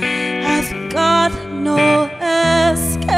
I've got no escape.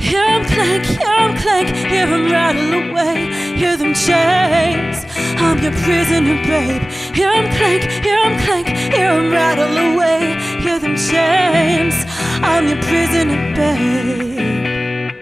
Hear 'em clank, hear 'em clank, hear 'em rattle away, hear them chains. I'm your prisoner, babe. Hear 'em clank, hear 'em clank, hear 'em rattle away, hear them chains. I'm your prisoner, babe.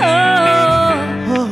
Oh,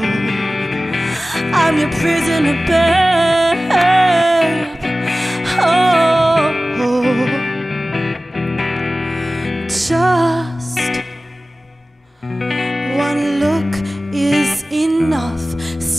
I'm your prisoner, babe.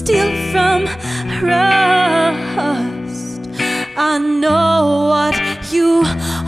Steal from rust. I know what you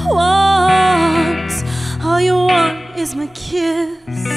want. All you want is my kiss.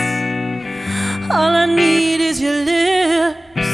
All I need is your lips.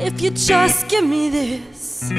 If you just give me this,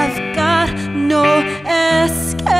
I've got no escape.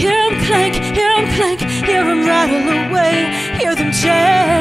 Hear 'em clank, hear 'em clank, hear 'em rattle away, hear them chains.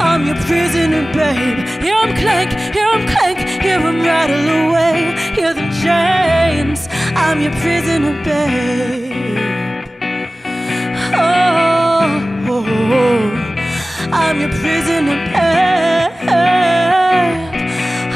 I'm your prisoner, babe. Hear 'em clank, hear 'em clank, hear 'em rattle away, hear them chains. I'm your prisoner, babe. Oh, oh, oh. I'm your prisoner, babe.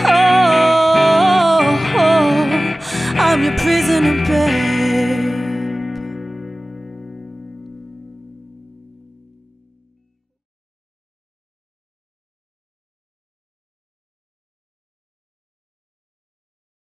Oh, oh, Oh, I'm your prisoner, babe.